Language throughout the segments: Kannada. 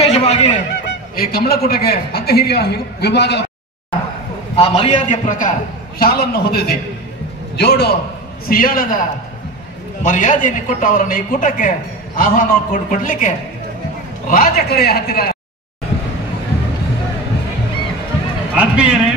ವಿಶೇಷವಾಗಿ ಈ ಕಮಲಕೂಟಕ್ಕೆ ಅಂಕ ಹಿರಿಯ ವಿಭಾಗ ಆ ಮರ್ಯಾದೆಯ ಪ್ರಕಾರ ಶಾಲನ್ನು ಹೊದಿಸಿ ಜೋಡು ಸಿಯಾಳದ ಮರ್ಯಾದೆಯನ್ನು ಕೊಟ್ಟು ಅವರನ್ನು ಈ ಕೂಟಕ್ಕೆ ಆಹ್ವಾನ ಕೊಡ್- ಕೊಡ್ಲಿಕ್ಕೆ ರಾಜಕರೆಯ ಹತ್ತಿರ. ಆತ್ಮೀಯರೇ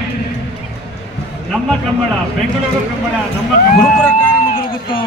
ನಮ್ಮ ಕಂಬಳ ಬೆಂಗಳೂರು ಕಂಬಳ ನಮ್ಮ ಗುರುಪ್ರಕಾರ ಗುರುಪುರ ಗೊತ್ತು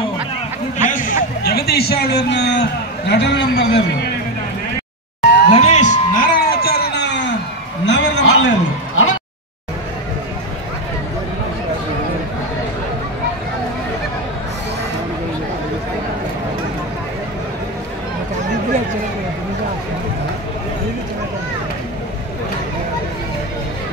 ಎಸ್ ಜಗದೀಶ್ ಅವರನ್ನ ನಟನ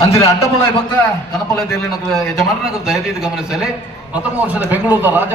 ಅಂದಿನ ಅಡ್ಡಪೊಲ ಭಕ್ತ ಕನಪಲಯದಲ್ಲಿ ಯಜಮಾನನಗರ ದಯದಿಂದ ಗಮನಿಸಲಿ ಪ್ರಥಮ ವರ್ಷದ ಬೆಂಗಳೂರಿನ ರಾಜ